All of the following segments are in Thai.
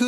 สว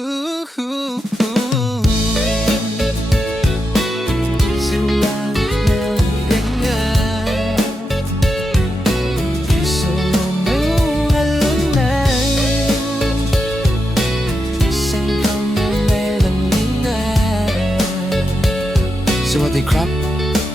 ัสดีครับ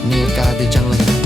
นี่อากาศดีจังเลยนะ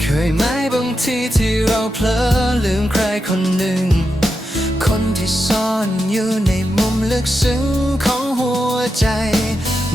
เคยไหมบางทีที่เราเผลอลืมใครคนหนึ่ง คนที่ซ่อนอยู่ในมุมลึกซึ้งของหัวใจ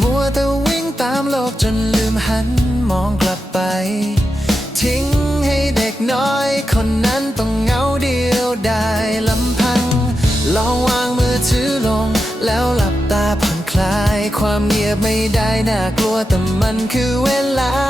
มัวแต่วิ่งตามโลกจนลืมหันมองกลับไป ทิ้งให้เด็กน้อย คนนั้นต้องเหงาเดียวได้ลำพัง ลองวางมือถือลง แล้วหลับตาผ่อนคลาย ความเงียบไม่ได้น่ากลัวแต่มันคือเวลา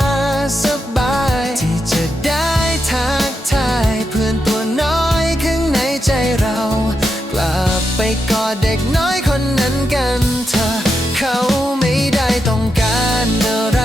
ต้องการอะไร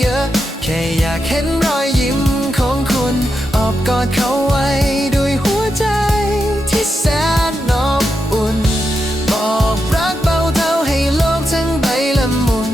เยอะ แค่อยากเห็นรอยยิ้มของคุณออบกอดเขาไว้ด้วยหัวใจที่แสนนอบอุ่น บอกรักเบาเท่าให้โลกทั้งใบละมุน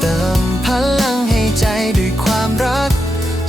เติมพลังให้ใจด้วยความรัก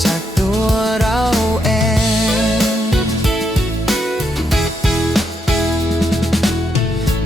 จากตัวเราเอง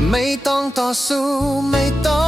ไม่ต้องต่อสู้ไม่ต้อง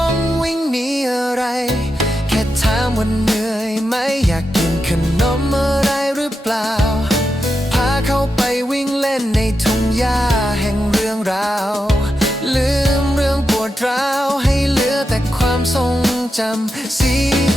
จำสี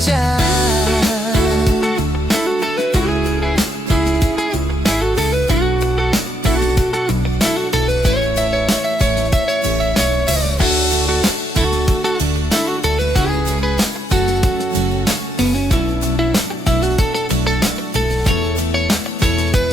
จาง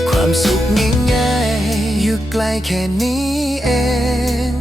ความสุขง่ายๆอยู่ไกลแค่นี้เอง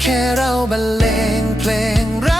แค่เราบรรเลงเพลงรัก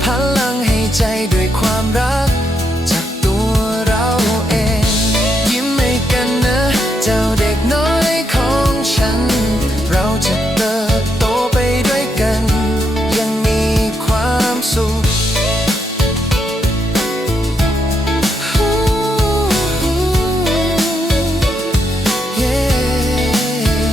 怕冷。